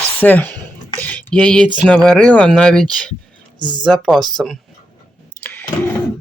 Все, яєць наварила навіть з запасом.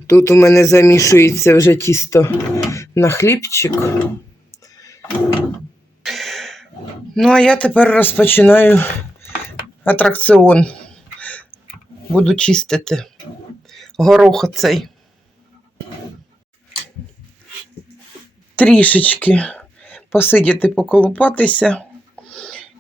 Тут у мене замішується вже тісто на хлібчик. Ну, а я тепер розпочинаю атракціон. Буду чистити горох оцей. Трішечки посидіти, поколупатися.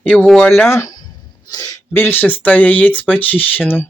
І вуаля, більше ста яєць почищено.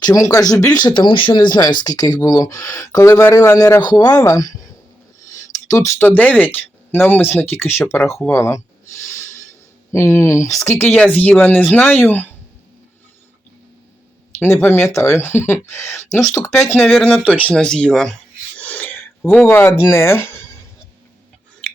Чому кажу більше? Тому що не знаю, скільки їх було. Коли варила, не рахувала. Тут 109, навмисно тільки що порахувала. Скільки я з'їла, не знаю. Не пам'ятаю. Ну, штук 5, мабуть, точно з'їла. Вова одне.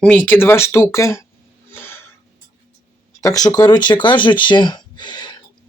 Міки два штуки. Так що, коротше кажучи,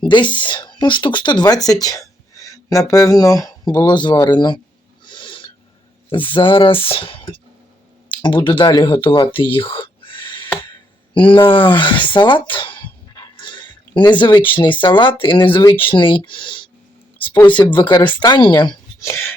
десь ну, штук 120, напевно, було зварено. Зараз буду далі готувати їх на салат. Незвичний салат і незвичний спосіб використання.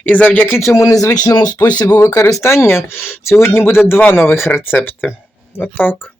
І завдяки цьому незвичному способу використання сьогодні буде два нових рецепти. Отак.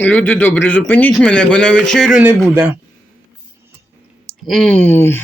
Люди добрі, зупиніть мене, бо на вечерю не буде. М.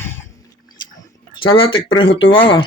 Салатик приготувала.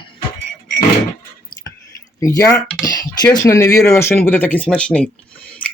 Я чесно не вірила, що він буде такий смачний.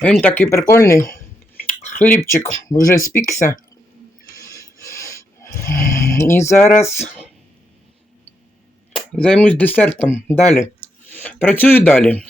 Він такий прикольний. Хлібчик вже спікся. І зараз займусь десертом. Далі. Працюю далі.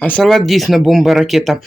А салат дійсно бомба ракета.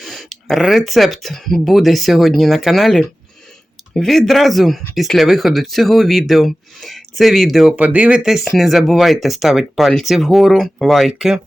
Рецепт буде сьогодні на каналі. Відразу після виходу цього відео. Це відео подивитесь. Не забувайте ставити пальці вгору, лайки.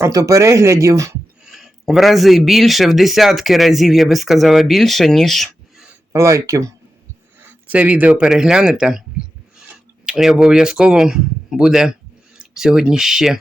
А то переглядів в рази більше, в десятки разів, я би сказала, більше, ніж лайків. Це відео переглянете. І обов'язково буде сьогодні ще,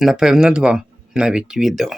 напевно, два навіть відео.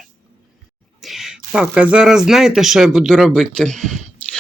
Так, а зараз знаєте, що я буду робити?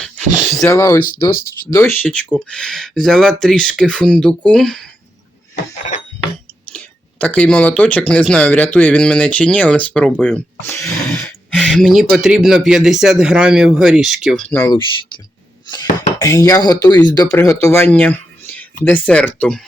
Взяла ось дощечку, взяла трішки фундуку. Такий молоточок, не знаю, врятує він мене чи ні, але спробую. Мені потрібно 50 грамів горішків налущити. Я готуюсь до приготування десерту.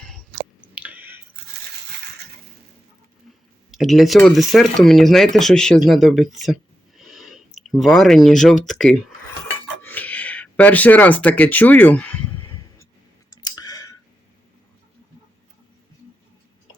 Для цього десерту мені знаєте, що ще знадобиться? Варені жовтки. Перший раз таке чую.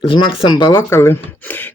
З Максом балакали.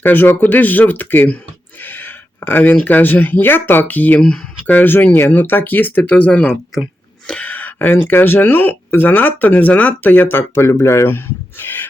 Кажу, а куди ж жовтки? А він каже: Я так їм. Кажу, ні, ну так їсти то занадто. А він каже: ну, занадто, не занадто, я так полюбляю.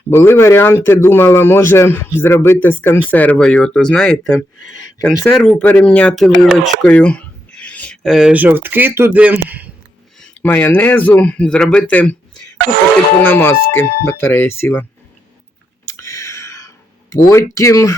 Були варіанти, думала, може зробити з консервою. То знаєте, консерву перемняти вилочкою, е, жовтки туди, майонезу, зробити ну, по типу намазки. Батарея сіла. Потім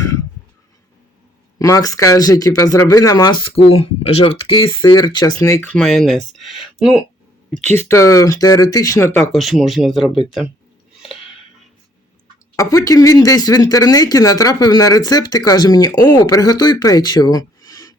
Макс каже, типа, зроби намазку жовтки, сир, часник, майонез. Ну, чисто теоретично також можна зробити. А потім він десь в інтернеті натрапив на рецепт і каже мені: О, приготуй печиво.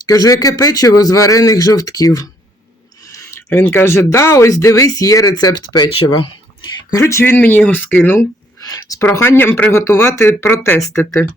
Кажу, яке печиво з варених жовтків? Він каже: Да, ось дивись, є рецепт печива. Коротше, він мені його скинув з проханням приготувати, протестити.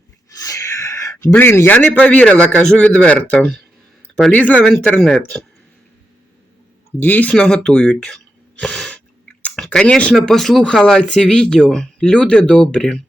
Блін, я не повірила, кажу відверто. Полізла в інтернет. Дійсно готують. Звісно, послухала ці відео. Люди добрі.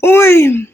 Ой,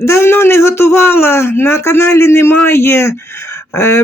давно не готувала, на каналі немає,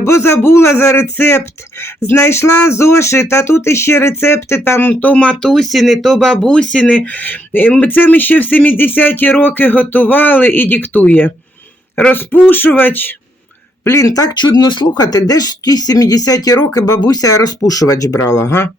бо забула за рецепт. Знайшла зошит, а тут іще рецепти там то матусіни, то бабусіни. Ем, Це ми ще в 70-ті роки готували і диктує. Розпушувач, Блін, так чудно слухати, де ж в ті 70-ті роки бабуся розпушувач брала, га?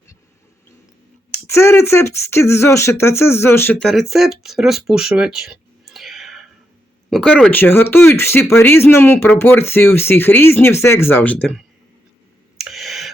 Це рецепт з зошита, це з зошита, рецепт розпушувач. Ну, коротше, готують всі по-різному, пропорції у всіх різні, все як завжди.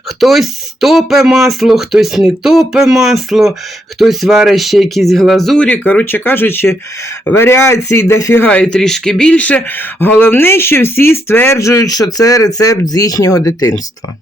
Хтось топе масло, хтось не топе масло, хтось варить ще якісь глазурі. Коротше кажучи, варіацій дофіга і трішки більше. Головне, що всі стверджують, що це рецепт з їхнього дитинства.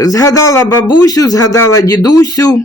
Згадала бабусю, згадала дідусю.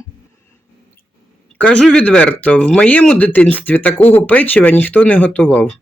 Кажу відверто, в моєму дитинстві такого печива ніхто не готував.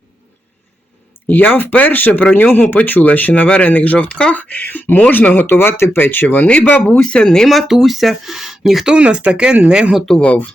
Я вперше про нього почула, що на варених жовтках можна готувати печиво. Ні бабуся, ні матуся, ніхто в нас таке не готував.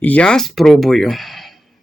Я спробую.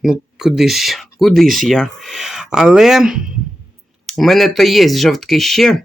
Ну, куди ж, куди ж я? Але у мене то є жовтки ще.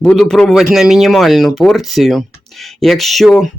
Буду пробувати на мінімальну порцію. Якщо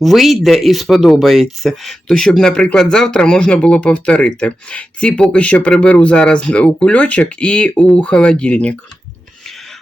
вийде і сподобається, то щоб, наприклад, завтра можна було повторити. Ці поки що приберу зараз у кульочок і у холодильник.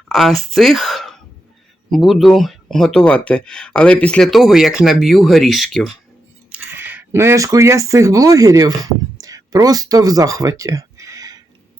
А з цих буду готувати. Але після того, як наб'ю горішків. Ну, я ж я з цих блогерів просто в захваті.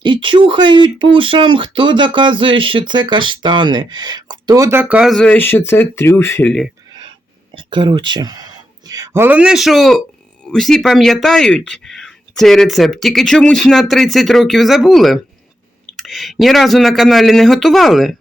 І чухають по ушам, хто доказує, що це каштани, хто доказує, що це трюфелі. Коротше, головне, що всі пам'ятають цей рецепт, тільки чомусь на 30 років забули. Ні разу на каналі не готували.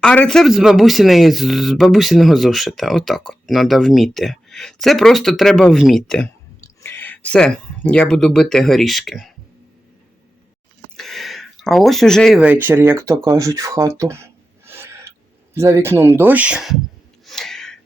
А рецепт з бабусиної, з бабусиного зошита. Отак от треба вміти. Це просто треба вміти. Все, я буду бити горішки. А ось уже і вечір, як то кажуть, в хату. За вікном дощ.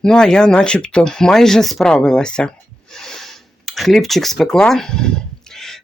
Ну, а я начебто майже справилася. Хлібчик спекла,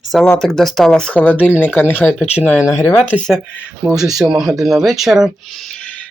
салатик достала з холодильника, нехай починає нагріватися, бо вже сьома година вечора.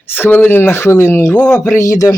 З хвилини на хвилину Львова приїде.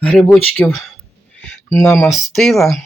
Грибочків намастила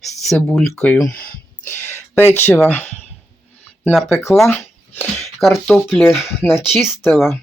з цибулькою. Печива напекла, картоплі начистила,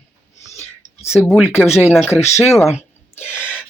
цибульки вже й накришила.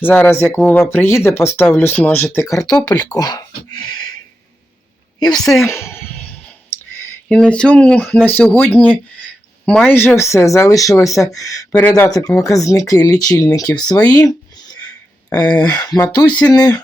Зараз, як Вова приїде, поставлю смажити картопельку. І все. І на цьому на сьогодні майже все. Залишилося передати показники лічильників свої, е, матусіни,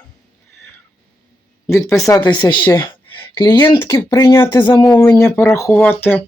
відписатися ще клієнтки, прийняти замовлення, порахувати.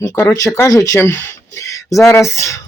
Ну, коротше кажучи, зараз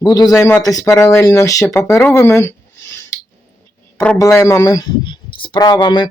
буду займатися паралельно ще паперовими проблемами, справами.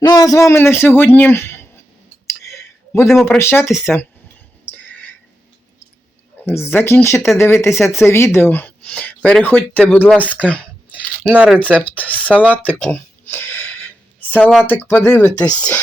Ну, а з вами на сьогодні будемо прощатися. Закінчите дивитися це відео. Переходьте, будь ласка, на рецепт салатику. Салатик подивитесь.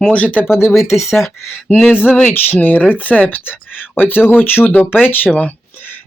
Можете подивитися незвичний рецепт оцього чудо печива.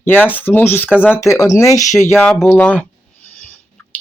Я можу сказати одне, що я була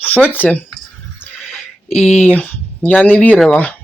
в шоці, і я не вірила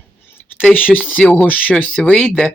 в те, що з цього щось вийде,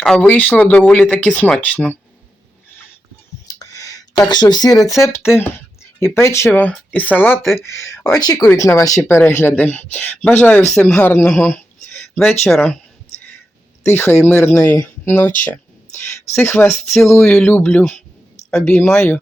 а вийшло доволі таки смачно. Так що всі рецепти, і печиво, і салати очікують на ваші перегляди. Бажаю всім гарного вечора, тихої, мирної ночі. Всіх вас цілую, люблю, обіймаю.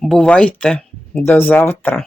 Бувайте до завтра.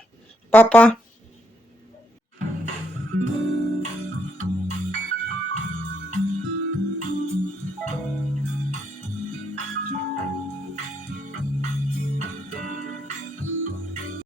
Па-па!